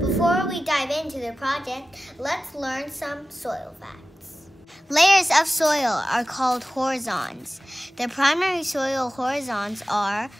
Before we dive into the project, let's learn some soil facts. Layers of soil are called horizons. The primary soil horizons are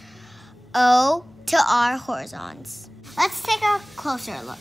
O to R horizons. Let's take a closer look.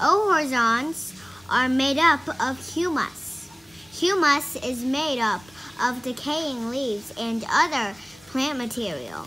O horizons are made up of humus. Humus is made up of decaying leaves and other plant material,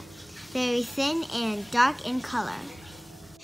very thin and dark in color.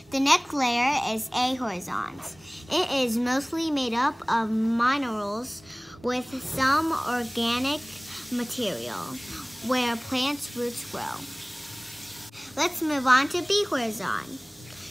The next layer is A horizons. It is mostly made up of minerals with some organic material where plants' roots grow. Let's move on to B horizon.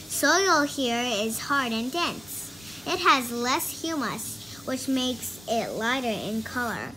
Soil here is hard and dense. It has less humus, which makes it lighter in color.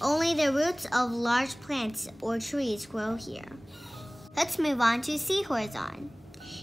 Only the roots of large plants or trees grow here. Let's move on to C horizon.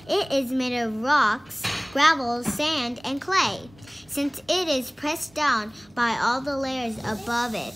It is made of rocks, gravel, sand, and clay. Since it is pressed down by all the layers above it,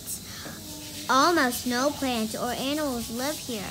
almost no plants or animals live here.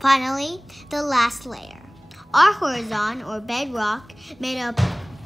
Finally, the last layer. R horizon, or bedrock, made up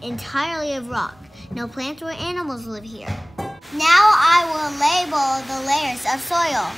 entirely of rock. No plants or animals live here. Now I will label the layers of soil.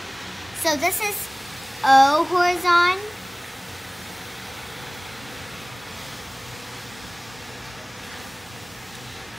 So this is O horizon,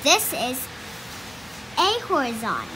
This is A horizon.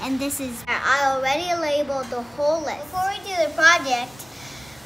And this is, I already labeled the whole list. Before we do the project,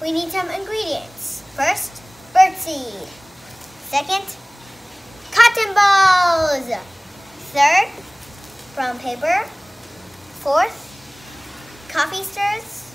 we need some ingredients. First, birdseed. Second, cotton balls. Third, brown paper. Fourth, coffee stirs.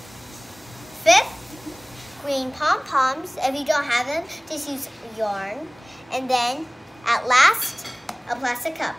Fifth, green pom-poms. If you don't have them, just use yarn. And then, at last, a plastic cup.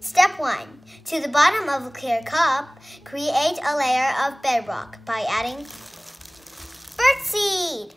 Step 1. To the bottom of a clear cup, create a layer of bedrock by adding birdseed.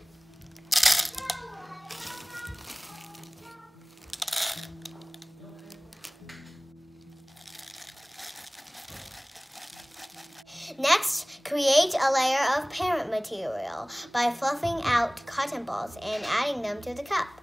Next, create a layer of parent material by fluffing out cotton balls and adding them to the cup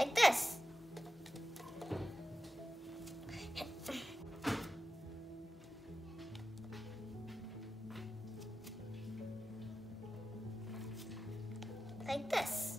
like this. like this.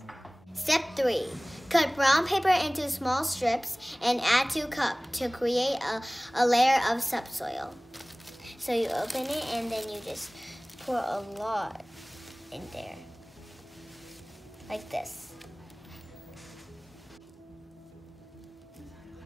Step 3. Cut brown paper into small strips and add to cup to create a, a layer of subsoil. So you open it and then you just pour a lot in there. Like this.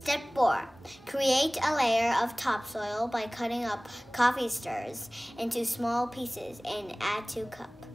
Step 4. Create a layer of topsoil by cutting up coffee stirs into small pieces and add to cup.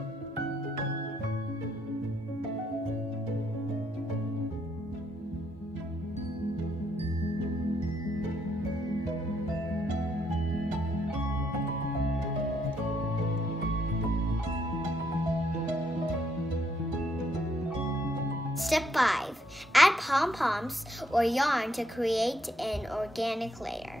Step 5. Add pom-poms or yarn to create an organic layer.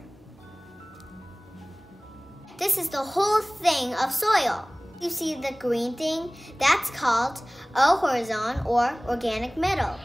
This is the whole thing of soil. You see the green thing? That's called O horizon or organic middle.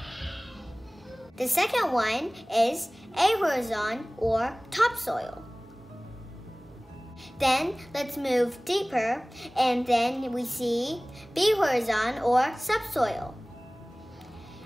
The second one is A horizon or topsoil. Then let's move deeper and then we see B horizon or subsoil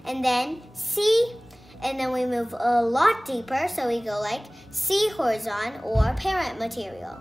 and then C, and then we move a lot deeper, so we go like C horizon or parent material.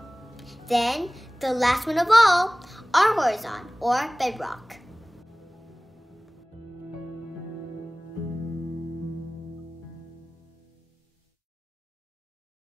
Then the last one of all, R horizon or bedrock.